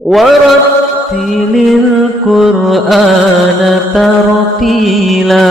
ورتل القرآن ترتيلا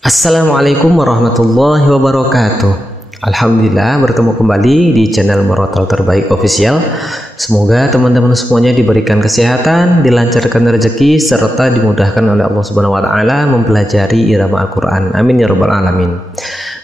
Assalamualaikum warahmatullahi wabarakatuh Alhamdulillah bertemu kembali di channel Merotal Terbaik Official Semoga teman-teman semuanya diberikan kesehatan, dilancarkan rezeki, serta dimudahkan oleh Allah Subhanahu wa taala mempelajari irama Al-Qur'an. Amin ya rabbal alamin.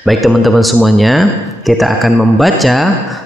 Baik teman-teman semuanya, kita akan membaca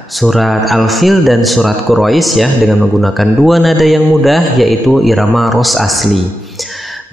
surat Al-Fil dan surat Quraisy ya dengan menggunakan dua nada yang mudah yaitu irama ros asli.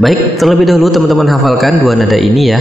Baik, terlebih dahulu teman-teman hafalkan dua nada ini ya.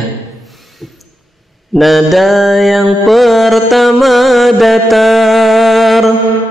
Nada yang pertama datar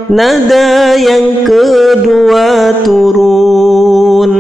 Nada yang kedua turun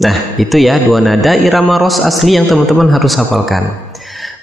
Nah itu ya dua nada irama ros asli yang teman-teman harus hafalkan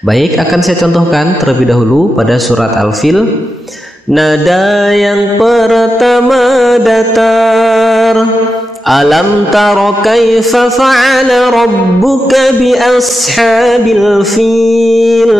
Baik akan saya contohkan terlebih dahulu pada surat Al-Fil. Nada yang pertama datar. Alam taro kaifa fa'ala rabbuka bi ashabil fil?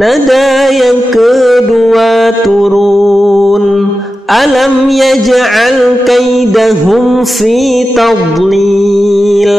Nada yang kedua turun. Alam yaj'al kaidahum fi tadlil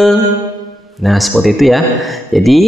Nah seperti itu ya Jadi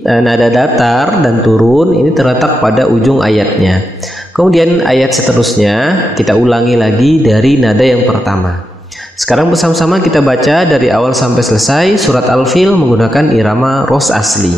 eh, nada datar dan turun ini terletak pada ujung ayatnya Kemudian ayat seterusnya kita ulangi lagi dari nada yang pertama sekarang bersama-sama kita baca dari awal sampai selesai surat Al-Fil menggunakan irama ros asli.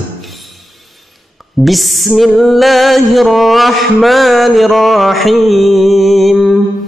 Bismillahirrahmanirrahim.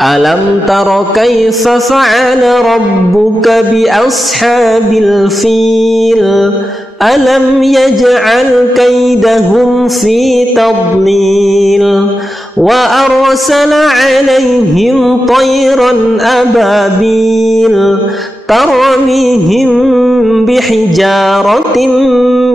ألم تر كيف فعل ربك بأصحاب الفيل؟ ألم يجعل كيدهم في تضليل؟ وأرسل عليهم طيرا أبابيل ترميهم بحجارة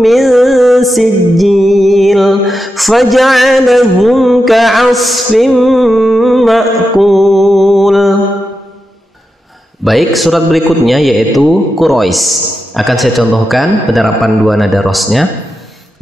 من سجيل فجعلهم كعصف مأكول Baik, surat berikutnya yaitu Quraisy. Akan saya contohkan penerapan dua nada rosnya.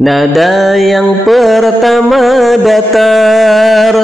Nada yang pertama datar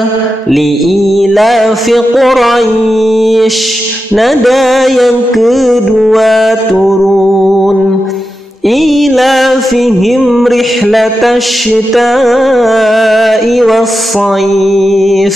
Li'ilafi Quraisy Nada yang kedua turun Ilafihim rihlatasyita'i wassaif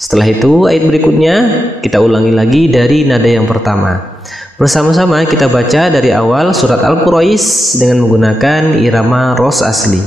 Setelah itu ayat berikutnya kita ulangi lagi dari nada yang pertama Bersama-sama kita baca dari awal surat Al-Quraisy dengan menggunakan irama ros asli.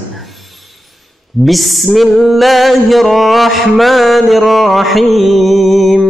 Bismillahirrahmanirrahim.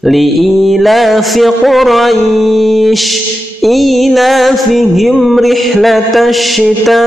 Li'ilafi Quraisy إيلافهم رحلة الشتاء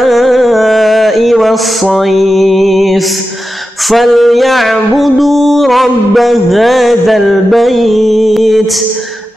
والصيف. فليعبدوا رب هذا البيت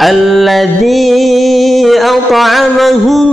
الذي أطعمهم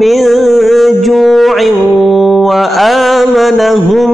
من جوع وآمنهم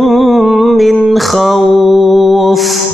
من خوف.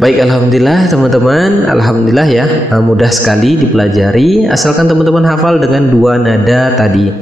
Baik, Alhamdulillah teman-teman Alhamdulillah ya, mudah sekali dipelajari Asalkan teman-teman hafal dengan dua nada tadi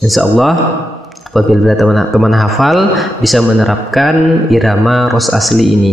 Insya Allah apabila teman-teman hafal Bisa menerapkan irama ros asli ini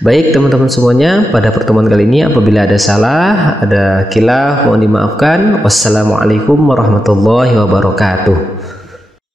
Baik teman-teman semuanya, pada pertemuan kali ini apabila ada salah, ada kilaf, mohon dimaafkan. Wassalamualaikum warahmatullahi wabarakatuh.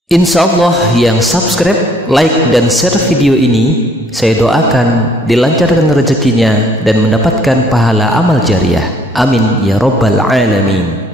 Insya Allah yang subscribe, like, dan share video ini, saya doakan dilancarkan rezekinya dan mendapatkan pahala amal jariah. Amin ya robbal alamin.